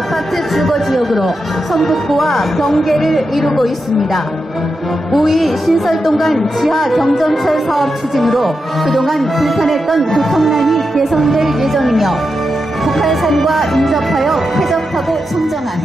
아파트 주거 지역으로 성북구와 경계를 이루고 있습니다. 우이 신설동 간 지하 경전철 사업 추진으로 그동안 불편했던 교통난이 개선될 예정이며 북한산과 인접하여 쾌적하고 청정한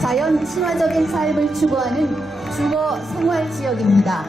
자연 친화적인 삶을 추구하는 주거 생활 지역입니다.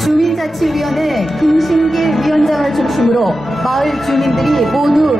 주민자치위원회 김신길 위원장을 중심으로 마을 주민들이 모두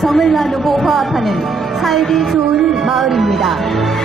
정을 나누고 화합하는 살기 좋은 마을입니다.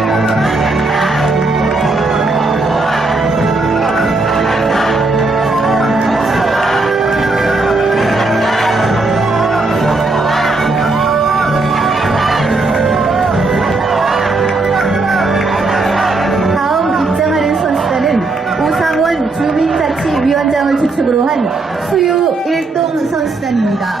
고상원 주민자치위원장을 주축으로 한 수유 1동 선수단입니다.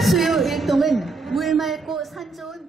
수유 1동은 물 맑고 산 좋은